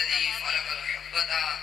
علي والذي فلق الحبة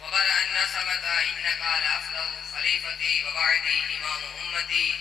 وبرأ النسمة إنك لأفضل خليفتي وبعدي إمام أمتي.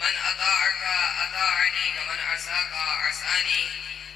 من أطاعك أطاعني ومن عصاك عصاني.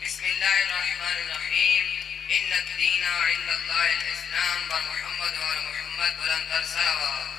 بسم الله الرحمن الرحيم. إن الدين عند الله الإسلام ومحمد وعلى محمد بلند صلوات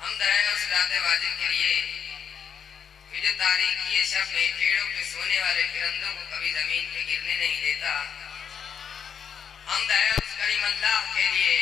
حمد ہے اس ذات واجب کے لیے کہ جو تاریخی یہ شب میں پیڑوں کے سونے والے پرندوں کو کبھی زمین پہ گرنے نہیں دیتا۔ حمد ہے اس کریم اللہ کے لیے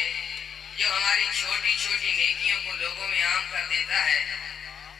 جو ہماری چھوٹی چھوٹی نیکیوں کو لوگوں میں عام کر دیتا ہے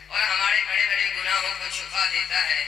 اور ہمارے بڑے بڑے گناہوں کو چھپا دیتا ہے،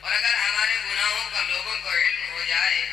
اور اگر ہمارے گناہوں کا لوگوں کو علم ہو جائے،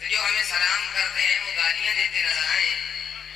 تو جو ہمیں سلام کرتے ہیں، وہ گالیاں دیتے نظر آئیں۔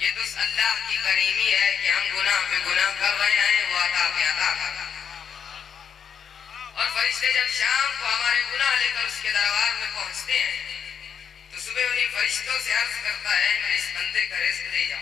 یہ تو اللہ کی کریمی ہے کہ ہم گناہ پہ گناہ کر رہے ہیں، وہ عطا پہ عطا کر اور فرشتے جب شام کو ہمارے گناہ لے کر اس کے دربار میں پہنچتے ہیں، تو صبح انہیں فرشتوں سے عرض کرتا ہے، میرے اس بندے کا رزق دے جاؤ۔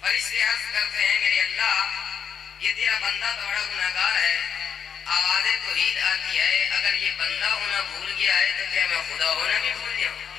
فرشتے عرض کرتے ہیں، میرے اللہ، یہ تیرا بندہ تو بڑا گناہگار ہے، آوازیں تو عید آتی ہے، اگر یہ بندہ ہونا بھول گیا ہے تو کیا میں خدا ہونا بھی بھول جاؤں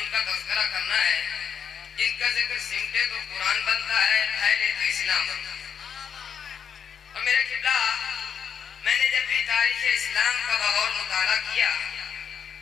ان کا تذکرہ کرنا ہے۔ جن کا ذکر سمٹے تو قرآن بنتا ہے پھیلے تو اسلام بنتا ہے۔ اور میرے قبلہ، میں نے جب بھی تاریخ اسلام کا بغور مطالعہ کیا،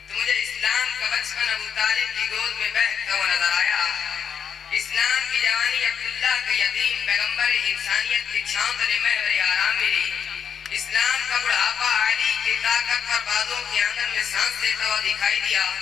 تو مجھے اسلام کا بچپن ابو طالب کی گود میں بہتا ہوا نظر آیا۔ اسلام کی جوانی عبداللہ کا یتیم پیغمبر انسانیت کی چھاؤں تلے محور آرام ملی۔ اسلام کا بڑھاپا علی کی طاقت پر بازوں کے آنگن میں سانس دیتا ہوا دکھائی دیا۔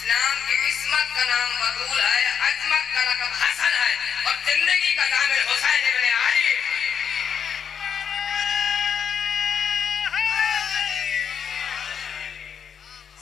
اسلام کی عصمت کا نام بطول ہے عظمت کا لقب حسن ہے اور زندگی کا دامن حسین ابن علی۔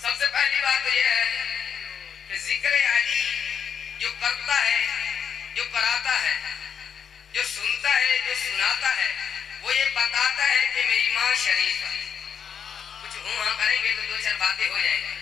سب سے پہلی بات تو یہ ہے کہ ذکر علی جو کرتا ہے، جو کراتا ہے، جو سنتا ہے، جو سناتا ہے، وہ یہ بتاتا ہے کہ میری ماں شریف ہے۔ کچھ ہوں ہاں کریں گے تو دو چار باتیں ہو جائیں گے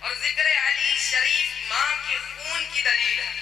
اور ذکر علی شریف ماں کے خون کی دلیل ہے۔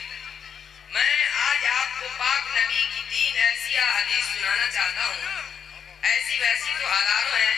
میں آج آپ کو پاک نبی کی تین ایسی حدیث سنانا چاہتا ہوں۔ ایسی ویسی تو ہزاروں ہیں،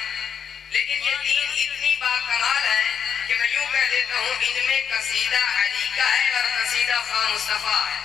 لیکن یہ تین اتنی باکمال ہیں کہ میں یوں کہہ دیتا ہوں، ان میں قصیدہ علی کا ہے اور قصیدہ خواہ مصطفیٰ ہے۔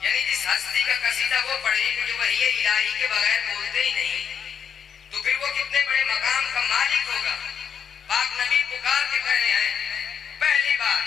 یعنی جس ہستی کا قصیدہ وہ پڑھے جو وحی الہی کے بغیر بولتے ہی نہیں، تو پھر وہ کتنے بڑے مقام کا مالک ہوگا؟ پاک نبی پکار کے کہہ رہے ہیں، پہلی بات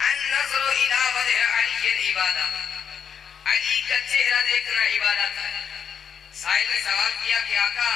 ان نظر الہ وجہ علی عبادہ علی کا چہرہ دیکھنا عبادت ہے۔ سائل نے سوال کیا کہ آقا،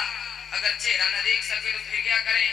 اگر چہرہ نہ دیکھ سکے تو پھر کیا کریں؟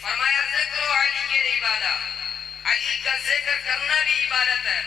فرمایا، ذکر علی عبادت علی کا ذکر کرنا بھی عبادت ہے۔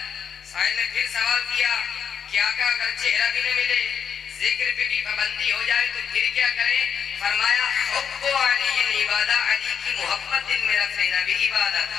سائل نے پھر سوال کیا کہ آقا، اگر چہرہ بھی نہ ملے، ذکر پہ بھی پابندی ہو جائے تو پھر کیا کریں؟ فرمایا، حب علی یہ عبادت علی کی محبت دل میں رکھ لینا بھی عبادت۔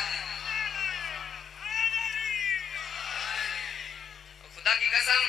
خدا کی قسم،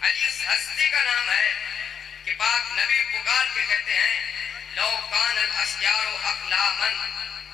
علی اس ہستی کا نام ہے کہ پاک نبی پکار کے کہتے ہیں، لو کان الاشجار اقلاما،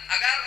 اگر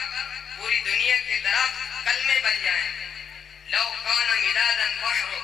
پوری دنیا کے درخت کلمے بن جائیں۔ لو کان مدادا بحر،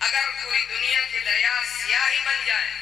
اگر پوری دنیا کے دریا سیاہی بن جائیں۔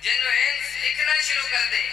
جن ہنس لکھنا شروع کر دیں،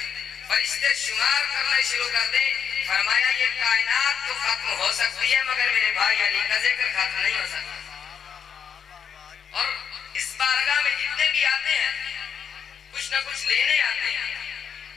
فرشتے شمار کرنا شروع کر دیں۔ فرمایا، یہ کائنات تو ختم ہو سکتی ہے، مگر میرے بھائی علی کا ذکر ختم نہیں ہو سکتا۔ اور اس بارگاہ میں جتنے بھی آتے ہیں، کچھ نہ کچھ لینے آتے ہیں۔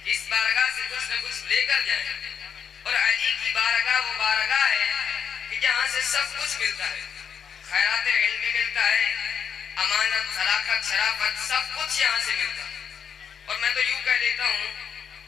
اس بارگاہ سے کچھ نہ کچھ لے کر جائیں۔ اور علی کی بارگاہ وہ بارگاہ ہے کہ جہاں سے سب کچھ ملتا ہے۔ خیرات علم بھی ملتا ہے، امانت صلاحت شرافت، سب کچھ یہاں سے ملتا ہے۔ اور میں تو یوں کہہ دیتا ہوں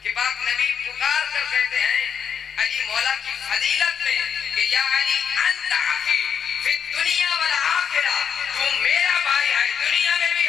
کہ پاک نبی پکار کر کہتے ہیں، علی مولا کی فضیلت میں کہ یا علی، انت عقی فی الدنیا والآخرہ، تو میرا بھائی ہے، دنیا میں بھی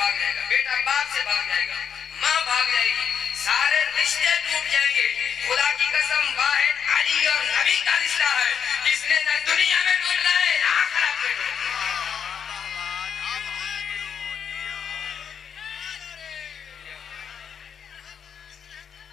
بھاگ جائے گا، بیٹا باپ سے بھاگ جائے گا، ماں بھاگ جائے گی، سارے رشتے ٹوٹ جائیں گے۔ خدا کی قسم، واحد علی اور نبی کا رشتہ ہے۔ جس نے نہ دنیا میں ٹوٹنا ہے، نہ آخرت میں ٹوٹنا ہے۔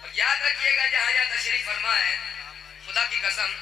اور یاد رکھیے گا، جہاں جہاں تشریف فرما ہے، خدا کی قسم،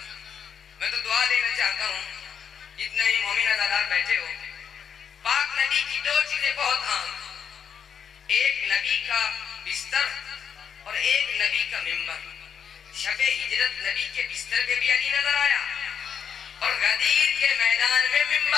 میں تو دعا دینا چاہتا ہوں، جتنے ہی مومن ازادار بیٹھے ہو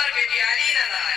میں ممبر پہ بھی علی نظر آیا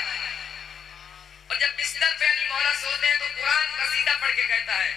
اور جب بستر پہ علی مولا سوتے ہیں تو قرآن قصیدہ پڑھ کے کہتا ہے،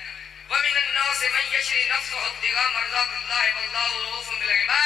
وَمِنَ النَّاسِ مَنْ يَشْرِ نَفْسُهُ ابْتِغَاءَ مَرْضَاتِ اللَّهِ وَاللَّهُ رَءُوفٌ بِالْعِبَادِ۔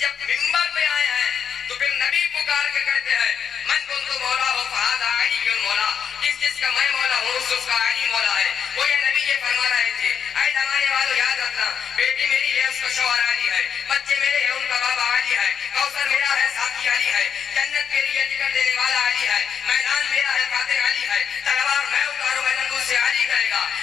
جب منبر پہ آئے ہیں، تو پھر نبی پکار کے کہتے ہیں، من کنت مولا ہو فہذا علی کیوں مولا جس جس کا میں مولا ہوں، اس اس کا علی مولا ہے۔ وہ یہ نبی یہ فرما رہے تھے، اے زمانے والوں یاد رکھنا، بیٹی میری ہے اس کا شوہر علی ہے، بچے میرے ہیں ان کا بابا علی ہے، کوثر میرا ہے، ساتھی علی ہے، جنت میری ہے ٹکٹ دینے والا علی ہے، میدان میرا ہے، فاتح علی ہے، تلوار میں اتاروں گا جنگوں سے علی کرے گا،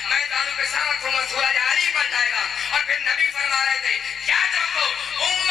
میں دانوں پہ سر رکھوں گا سورج علی بن جائے گا۔ اور پھر نبی فرما رہے تھے، یاد رکھو امت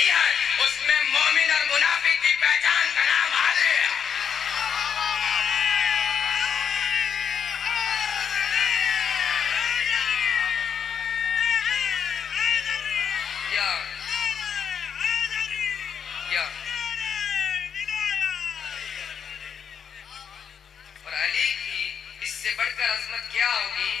ہوگی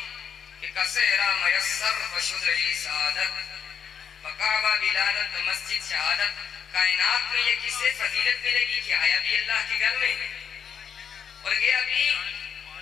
کہ کسیرا میسر فشد علی سعادت مقابہ ولادت مسجد شہادت، کائنات میں یہ کسے فضیلت ملے گی کہ آیا بھی اللہ کے گھر میں۔ اور گیا بھی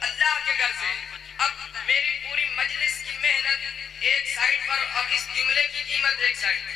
اللہ کے گھر سے۔ اب میری پوری مجلس کی محنت ایک سائٹ پر اور اس جملے کی قیمت ایک سائٹ پر۔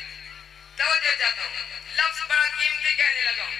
توجہ چاہتا ہوں۔ لفظ بڑا قیمتی کہنے لگا ہوں۔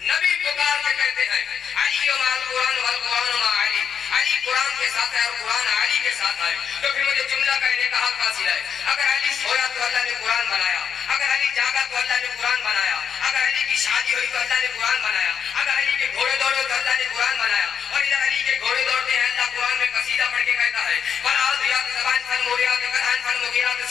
نبی پکار کے کہتے ہیں، علی و مال قرآن والقرآن ما علی۔ علی قرآن کے ساتھ ہے اور قرآن علی کے ساتھ ہے۔ تو پھر مجھے جملہ کہنے کا حق حاصل ہے۔ اگر علی سویا تو اللہ نے قرآن بنایا۔ اگر علی جاگا تو اللہ نے قرآن بنایا۔ اگر علی کی شادی ہوئی تو اللہ نے قرآن بنایا۔ اگر علی کے گھوڑے دوڑے تو اللہ نے قرآن بنایا۔ اور ادھر علی کے گھوڑے دوڑتے ہیں، اللہ قرآن میں قصیدہ پڑھ کے کہتا ہے پر فراز ریاض زبان فن موریات قدان فن مغیرات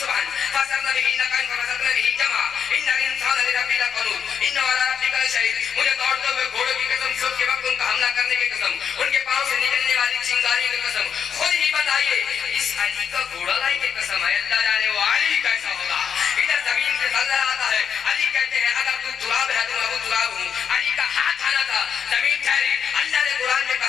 سبحان۔ فسرنا به نقان فسرنا به جمع ان الانسان لربی لقنود ان والا ربی کا شہید مجھے دوڑتے ہوئے گھوڑوں کی قسم صبح کے وقت ان کا حملہ کرنے کی قسم، ان کے پاؤں سے نکلنے والی چنگاری کی قسم۔ خود ہی بتائیے، اس علی کا گھوڑا لائی کی قسم ہے۔ اللہ جانے وہ علی کیسا ہوگا؟ ادھر زمین پہ نظر آتا ہے۔ علی کہتے ہیں، اگر تو تراب ہے تو میں وہ تراب ہوں۔ علی کا ہاتھ آنا تھا، زمین ٹھہری۔ اللہ نے قرآن میں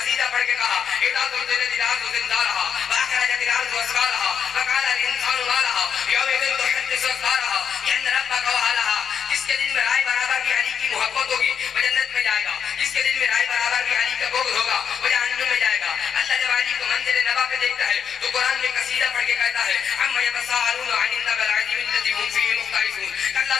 قصیدہ پڑھ کے کہا، اذا تلزل الارض زلزالها واخرجت الارض اثقالها وقال الانسان ما لها يومئذ تحدث اخبارها لان ربك وهلها جس کے دل میں رائے برابر بھی علی کی محبت ہوگی، وہ جنت میں جائے گا۔ جس کے دل میں رائے برابر بھی علی کا بغض ہوگا، وہ جہنم میں جائے گا۔ اللہ جب علی کو منزل نبا پہ دیکھتا ہے، تو قرآن میں قصیدہ پڑھ کے کہتا ہے، اما يتساءلون عن النبأ العظيم الذي هم فيه مختلفون۔ كلا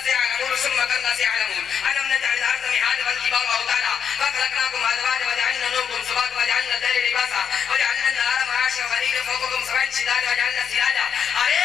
سيعلمون ثم كلا سيعلمون ألم نجعل الأرض مهادا والجبال أوتادا فخلقناكم أزواجا وجعلنا نومكم سباتا وجعلنا الليل لباسا۔ وجعلنا النهار معاشا ونيل فوقكم سبعا شدادا وجعلنا سراجا۔ ارے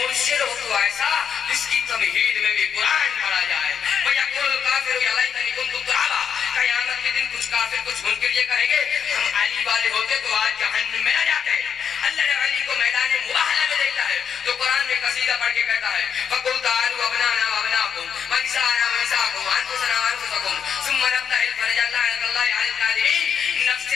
مرشد ہو تو ایسا جس کی تمہید میں بھی قرآن پڑھا جائے بھیا کل کافر وَيَقُولُ الْكَافِرُ يَا لَيْتَنِي كُنتُ تُرَابًا قیامت کے دن کچھ کافر کچھ منکر یہ کہیں گے ہم علی والے ہوتے تو آج جہنم میں نہ جاتے ہیں اللہ جب علی کو میدان مباہلہ میں دیکھتا ہے تو قرآن میں قصیدہ پڑھ کے کہتا ہے فَقُلْ تَعَالُوا أَبْنَاءَنَا وَأَبْنَاءَكُمْ وَنِسَاءَنَا وَنِسَاءَكُمْ وَأَنفُسَنَا وَأَنفُسَكُمْ ثُمَّ نَبْتَهِلْ فَنَجْعَلْ لَعْنَةَ اللَّهِ عَلَى الْكَاذِبِينَ نفس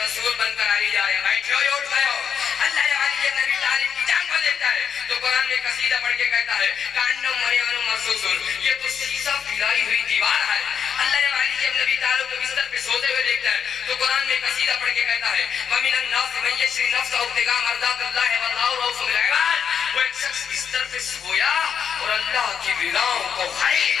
رسول بن کر علی جا رہے بیٹھے ہو یا اٹھ گئے ہو اللہ جب علی یہ نبی طالب کی جان کو دیکھتا ہے تو قرآن میں قصیدہ پڑھ کے کہتا ہے کانڈم مریان مرسوسن یہ تو سیسا پھیلائی ہوئی دیوار ہے۔ اللہ جب علی جب نبی طالب کو بستر پہ سوتے ہوئے دیکھتا ہے تو قرآن میں قصیدہ پڑھ کے کہتا ہے، وَمِنَ النَّاسِ مَن يَشْرِي نَفْسَهُ ابْتِغَاءَ مَرْضَاتِ اللَّهِ وَاللَّهُ رَءُوفٌ بِالْعِبَادِ وہ ایک شخص بستر پہ سویا اور اللہ کی رضاؤں کو خرید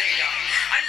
لیا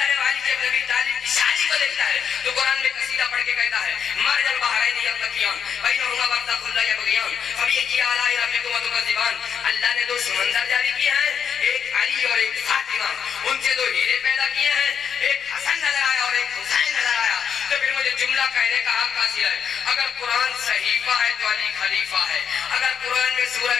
اللہ نے والی جب نبی طالب کی شادی کو دیکھتا ہے تو قرآن میں قصیدہ پڑھ کے کہتا ہے، مر جل بحرین یلتقیان بینہما برزخ لا یبغیان فبیکی آلاء ربکما تکذبان؟ اللہ نے دو سمندر جاری کیے ہیں، ایک علی اور ایک فاطمہ۔ ان سے دو ہیرے پیدا کیے ہیں، ایک حسن نظر آیا اور ایک حسین نظر آیا۔ تو پھر مجھے جملہ کہنے کا حق حاصل ہے۔ اگر قرآن صحیفہ ہے تو علی خلیفہ ہے۔ اگر قرآن میں سورہ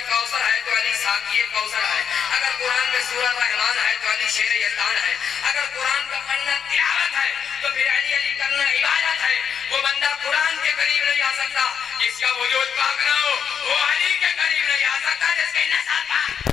کوثر ہے تو علی ساقی کوثر ہے۔ اگر قرآن میں سورہ رحمان ہے تو علی شیر یزدان ہے۔ اگر قرآن کا پڑھنا تلاوت ہے تو پھر علی علی کرنا عبادت ہے۔ وہ بندہ قرآن کے قریب نہیں آ سکتا۔ جس کا وجود پاک نہ ہو، وہ علی کے قریب نہیں آ سکتا جس کے نسل پاک۔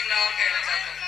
جملہ اور کہنا چاہتا ہوں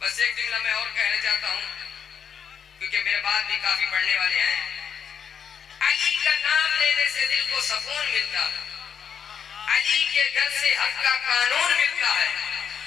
بس ایک جملہ میں اور کہنا چاہتا ہوں کیونکہ میرے بعد بھی کافی پڑھنے والے ہیں علی کا نام لینے سے دل کو سکون ملتا ہے علی کے گھر سے حق کا قانون ملتا ہے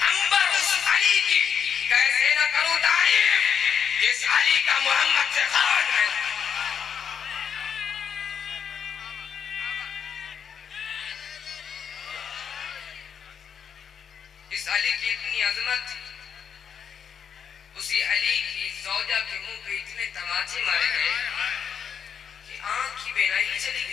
ہم پر اس علی کی کیسے نہ کروں تعریف جس علی کا محمد سے خان ہے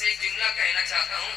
میں بس ایک جملہ کہنا چاہتا ہوں،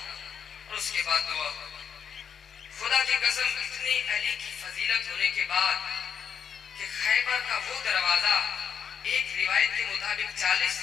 اور اس کے بعد دعا۔ خدا کی قسم، اتنی علی کی فضیلت ہونے کے بعد کہ خیبر کا وہ دروازہ ایک روایت کے مطابق چالیس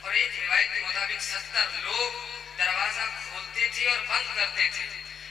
اور ایک روایت کے مطابق ستر لوگ دروازہ کھولتے تھے اور بند کرتے تھے۔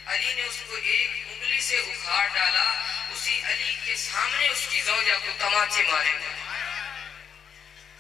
علی نے اس کو ایک انگلی سے اکھاڑ ڈالا، اسی علی کے سامنے اس کی زوجہ کو تماچے مارے۔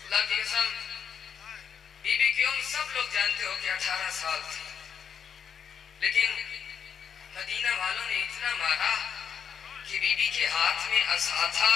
خدا کی قسم بی بی کی عمر سب لوگ جانتے بارہ سال تھی۔ لیکن مدینہ والوں نے اتنا مارا کہ بی بی کے ہاتھ میں عصا تھا،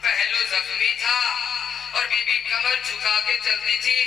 پہلو زخمی تھا اور بی بی کمر جھکا کے چلتی تھی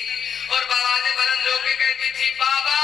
اور بابا نے بلند رو کے کہتی تھی، بابا،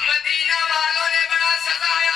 مدینہ والوں نے بڑا ستایا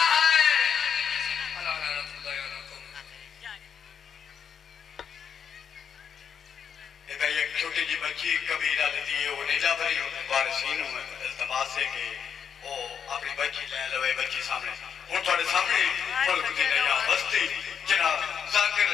چھوٹی جی بچی قبیلہ لیتی ہے، وہ نیجا بری وارثین ہوں التماس مطلب ہے کہ وہ اپنی بچی لے لوے بچی سامنے۔ ہوں تھوڑے سامنے ملک دی نیا بستی۔ جناب ذاکر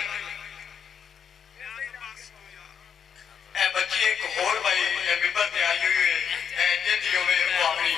اے بچی، ایک ہور بھائی اے ممبر تے آئی ہوئی ہے اے جدیوں میں وہ اپنی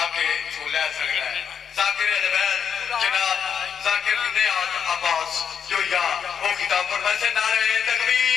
آکے چھولے سکتا ہے۔ ذاکر ادبیر جناب ذاکر نیاد عباس جو یا وہ کتاب پر ویسے نعرے تکبیر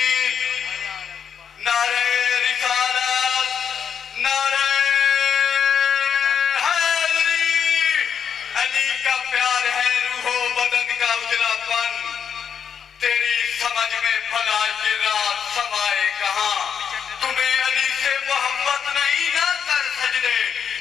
محبت نہیں نہ کر سجدے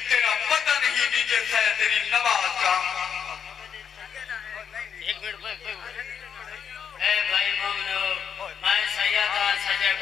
تیرا بدن ہی نیچے سے تیری نماز کا